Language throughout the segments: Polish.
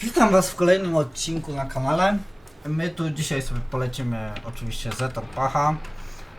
Witam Was w kolejnym odcinku na kanale. My tu dzisiaj sobie polecimy oczywiście Zetor Pacha.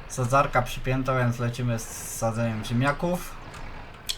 Sadzarka przypięta, więc lecimy z sadzeniem ziemniaków.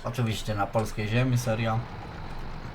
Oczywiście na polskiej ziemi, serio.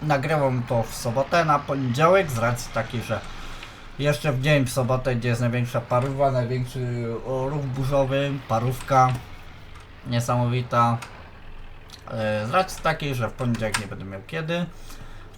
Nagrywam to w sobotę na poniedziałek z racji takiej, że jeszcze w dzień w sobotę, gdzie jest największa paruwa, największy ruch burzowy, parówka niesamowita. E, Z racji takiej, że w poniedziałek nie będę miał kiedy.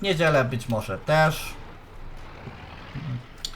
Niedzielę być może też.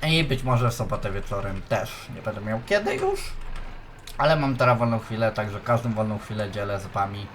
I być może w sobotę wieczorem też. Nie będę miał kiedy już. Ale mam teraz wolną chwilę, także każdą wolną chwilę dzielę z wami.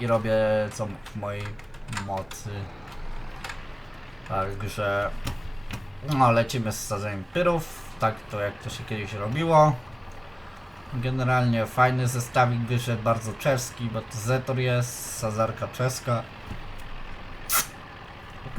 I robię co w mojej mocy. Także no lecimy z sadzeniem pyrów. Tak to jak to się kiedyś robiło. Generalnie fajny zestawik wyszedł, bardzo czeski, bo to Zetor jest, sadzarka czeska.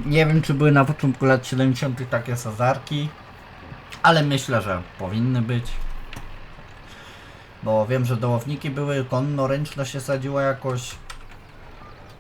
Nie wiem, czy były na początku lat 70. takie sadzarki, ale myślę, że powinny być. Bo wiem, że dołowniki były, konno-ręczne się sadziło jakoś.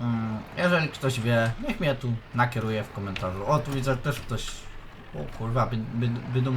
Mm, Jeżeli ktoś wie, niech mnie tu nakieruje w komentarzu. O, tu widzę też ktoś. O kurwa, by, by, by,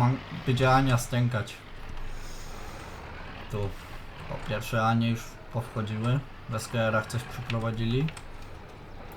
by działania stękać. Tu po pierwsze Anie już powchodziły. W SKR-ach coś przeprowadzili.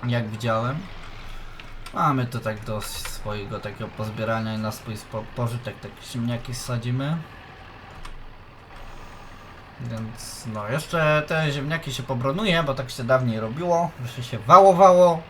Jak widziałem. Mamy to tak do swojego takiego pozbierania i na swój pożytek takie ziemniaki sadzimy. Więc no jeszcze te ziemniaki się pobronuje, bo tak się dawniej robiło, że się wałowało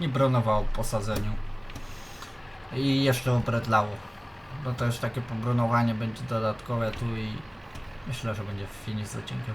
i bronowało po sadzeniu. I jeszcze obredlało. No to już takie pobronowanie będzie dodatkowe tu i myślę, że będzie finish z odcinkiem.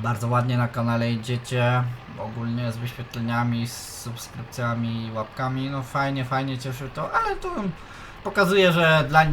Bardzo ładnie na kanale idziecie, ogólnie z wyświetleniami, z subskrypcjami, łapkami, no fajnie, fajnie cieszy to, ale tu pokazuję, że dla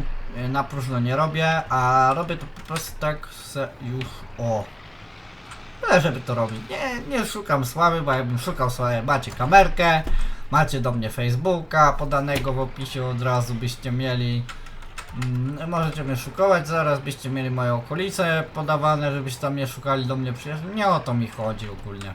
na próżno nie robię, a robię to po prostu tak se już o. Tyle, żeby to robić. Nie, nie szukam sławy, bo jakbym szukał sławy, macie kamerkę, macie do mnie Facebooka podanego w opisie od razu byście mieli. Mm, Możecie mnie szukować, zaraz byście mieli moje okolice podawane, żebyście tam nie szukali do mnie przyjeżdżać. Nie o to mi chodzi ogólnie.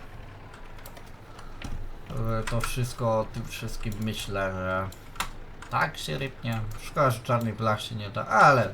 E, To wszystko o tym wszystkim myślę, że tak się rybnie. Szkoda, że czarnych blach się nie da, ale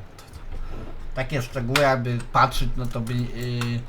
takie szczegóły jakby patrzeć, no to by yy,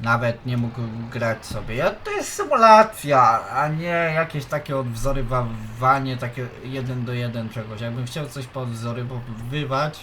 nawet nie mógł grać sobie. Ja, to jest symulacja, a nie jakieś takie odwzorywanie, takie jeden do jeden czegoś. Jakbym chciał coś podwzorywać,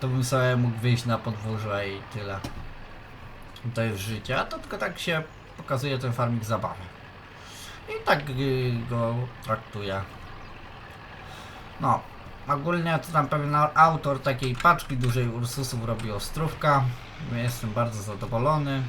to bym sobie mógł wyjść na podwórze i tyle. To jest życie, a to tylko tak się pokazuje ten farming zabawy. I tak go traktuję. No, ogólnie to tam pewien autor takiej paczki dużej Ursusów robi ostrówka. Jestem bardzo zadowolony.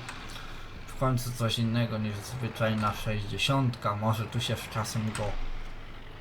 W końcu coś innego niż zwyczajna 60. Może tu się z czasem go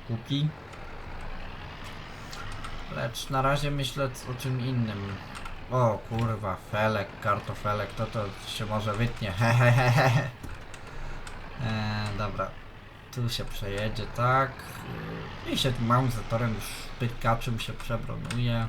kupi. Lecz na razie myślę o czym innym. O kurwa, felek, kartofelek, to to się może wytnie. Hehehehe. Eee, dobra, tu się przejedzie, tak. Yy, I się małym zatorem już pykaczym się przebronuje.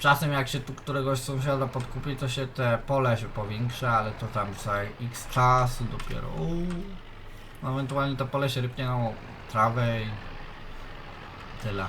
Czasem jak się tu któregoś sąsiada podkupi, to się te pole się powiększa, ale to tam za x czasu dopiero. Uuu. Ewentualnie to pole się rypnie na trawę i tyle.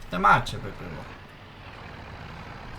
W temacie by było.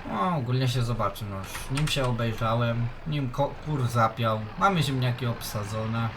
No, ogólnie się zobaczy, no już nim się obejrzałem, nim kur zapiał, mamy ziemniaki obsadzone.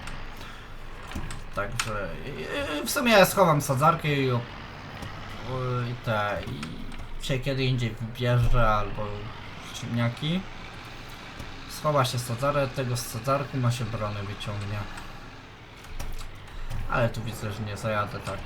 Także w sumie schowam sadzarkę i, i te i się kiedy indziej wybierze albo ziemniaki. Schowa się sadzarę, tego z sadzarku ma się brony wyciągnie. Ale tu widzę, że nie zajadę tak.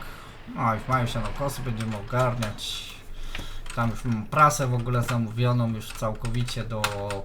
No już mają się na kosy, będziemy ogarniać. Tam już mam prasę w ogóle zamówioną już całkowicie do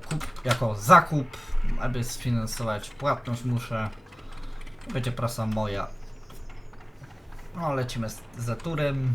kup, jako zakup, aby sfinansować płatność muszę. Będzie prasa moja. No lecimy z Zeturem.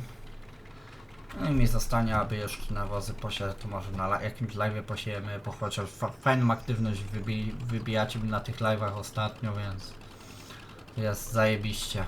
No i mi zostanie, aby jeszcze nawozy posiać, to może na jakimś live posiejemy, bo chociaż fa- fajną aktywność wybi wybijacie na tych live'ach ostatnio, więc jest zajebiście.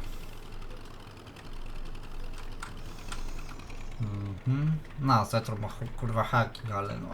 Mhm. No, Zetro ma kurwa haki, ale no.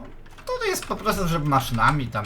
To jest po prostu, żeby maszynami tam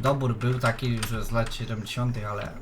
dobór był taki, że z lat 70., ale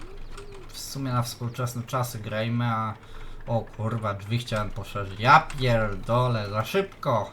w sumie na współczesne czasy grajmy, a O kurwa, drzwi chciałem poszerzyć. Ja pierdolę, za szybko.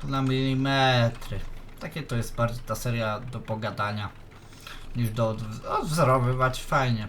Tu na milimetry. Takie to jest bardziej ta seria do pogadania. Niż do odw- odwzorowywać fajnie.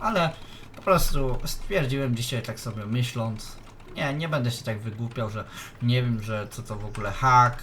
Ale po prostu stwierdziłem dzisiaj tak sobie myśląc. Nie, nie będę się tak wygłupiał, że nie wiem, że co to w ogóle hack.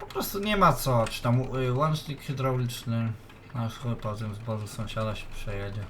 Po prostu nie ma co, czy tam y, łącznik hydrauliczny. Aż chuj po tym zbożu sąsiada się przejedzie.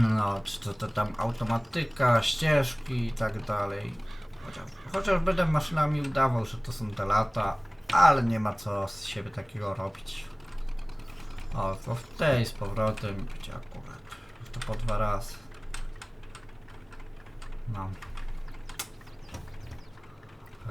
No, czy to, to tam automatyka, ścieżki i tak dalej. Chociaż, chociaż będę maszynami udawał, że to są te lata, ale nie ma co z siebie takiego robić. O, to w tej z powrotem będzie akurat. To po dwa razy. No.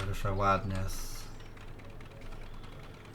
Rysze ładnie jest.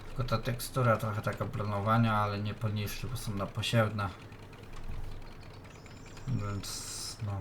Tylko ta tekstura trochę taka planowania, ale nie poniższy, bo są na posiewne. Więc no.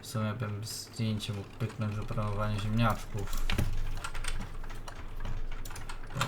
W sumie bym zdjęcie mógł pyknąć, że planowanie ziemniaczków.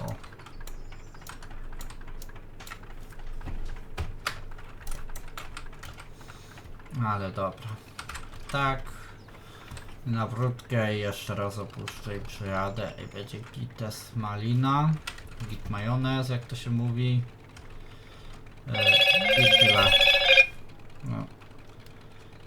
O. Ale dobra. Tak. Na wrótkę jeszcze raz opuszczę i przyjadę i będzie gites malina. Git majonez, jak to się mówi. E. No.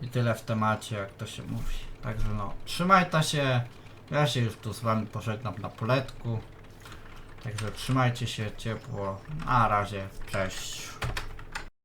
I tyle w temacie, jak to się mówi. Także no, trzymajcie się. Ja się już tu z wami pożegnam na poletku. Także trzymajcie się ciepło. Na razie, cześć.